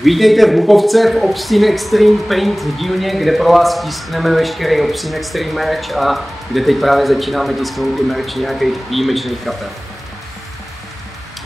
Vítejte v Bukovce v Obscene Extreme Print dílně, kde pro vás tiskneme veškerý Obscene Extreme merch a kde teď právě začínáme tisknout i merch nějakých výjimečných kapel.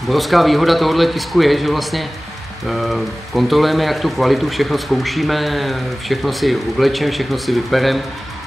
Obrovská výhoda tohoto tisku je, že vlastně eh, kontrolujeme, jak tu kvalitu, všechno zkoušíme, všechno si oblečeme, všechno si vyperem,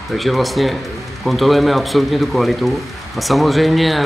takže vlastně kontrolujeme absolutně tu kvalitu. A samozřejmě eh,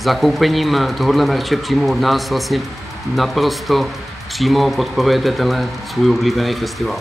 zakoupením tohohle merče přímo od nás vlastně naprosto přímo podporujete tenhle svůj oblíbený festival.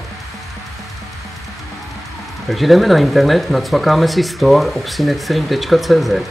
Takže jdeme na internet, nacvakáme si store obsinextreme.cz.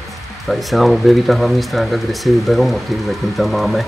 Tady se nám objeví ta hlavní stránka, kde si vyberou motiv, zatím tam máme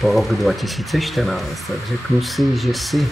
po rok 2014, tak řeknu si, že si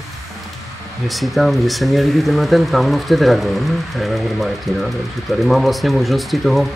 že, si tam, že se mi líbí tenhle ten Town of the Dragon, tady od Martina, takže tady mám vlastně možnosti toho,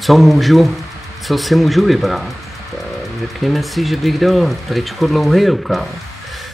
co můžu, co si můžu vybrat řekněme si, že bych dal tričko dlouhý rukáv.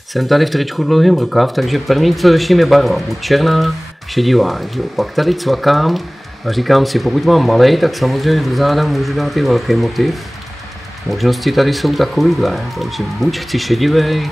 Jsem tady v tričku dlouhým rukáv, takže první, co řeším, je barva. Buď černá, šedivá. Jo. Pak tady cvakám a říkám si, pokud mám malý, tak samozřejmě do záda můžu dát i velký motiv. Možnosti tady jsou takovýhle, takže buď chci šedivý,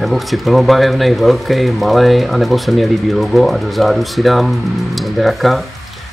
nebo chci plnobarevný, velký, malý, anebo se mi líbí logo a do zádu si dám draka,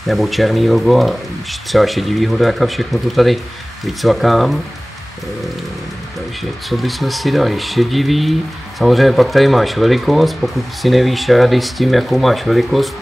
nebo černý logo a třeba šedivýho draka, všechno to tady vycvakám. Takže co bychom si dali? Šedivý. Samozřejmě pak tady máš velikost, pokud si nevíš rady s tím, jakou máš velikost,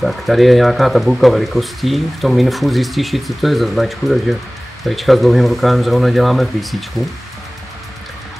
tak tady je nějaká tabulka velikostí. V tom infu zjistíš, co to je za značku, takže trička s dlouhým rukávem zrovna děláme v PC.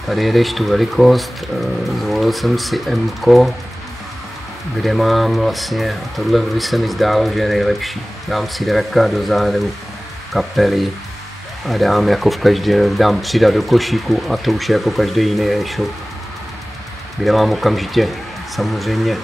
Tady jedeš tu velikost, eh, zvolil jsem si M, kde mám vlastně, a tohle by se mi zdálo, že je nejlepší. Dám si draka do zádu, kapely, a dám jako v každé, dám přidat do košíku a to už je jako každý jiný e-shop, kde mám okamžitě samozřejmě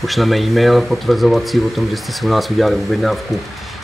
pošleme e-mail potvrzovací o tom, že jste si u nás udělali objednávku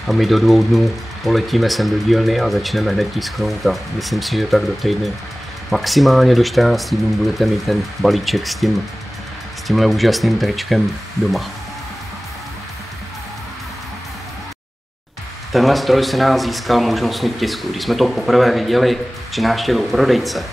a my do dvou dnů poletíme sem do dílny a začneme hned tisknout a myslím si, že tak do týdne maximálně do 14 dnů budete mít ten balíček s, tím, s tímhle úžasným tričkem doma. Tenhle stroj se nás získal možnostmi tisku. Když jsme to poprvé viděli při návštěvě u prodejce,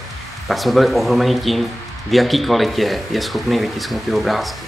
tak jsme byli ohromeni tím, v jaký kvalitě je schopný vytisknout ty obrázky.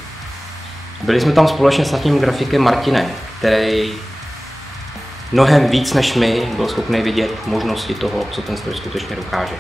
Byli jsme tam společně s tím grafikem Martinem, který mnohem víc než my byl schopný vidět možnosti toho, co ten stroj skutečně dokáže.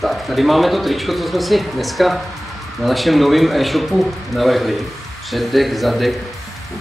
Tak, tady máme to tričko, co jsme si dneska na našem novém e-shopu navrhli. Předdek, zadek,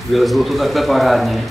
vylezlo to takhle parádně.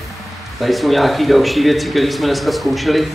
Tady jsou nějaké další věci, které jsme dneska zkoušeli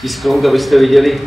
tisknout, abyste viděli,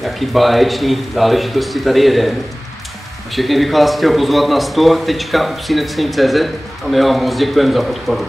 jaký báječný záležitosti tady jeden. A všechny bych vás chtěl pozvat na store.upsinexcom.cz a my vám moc děkujeme za podporu.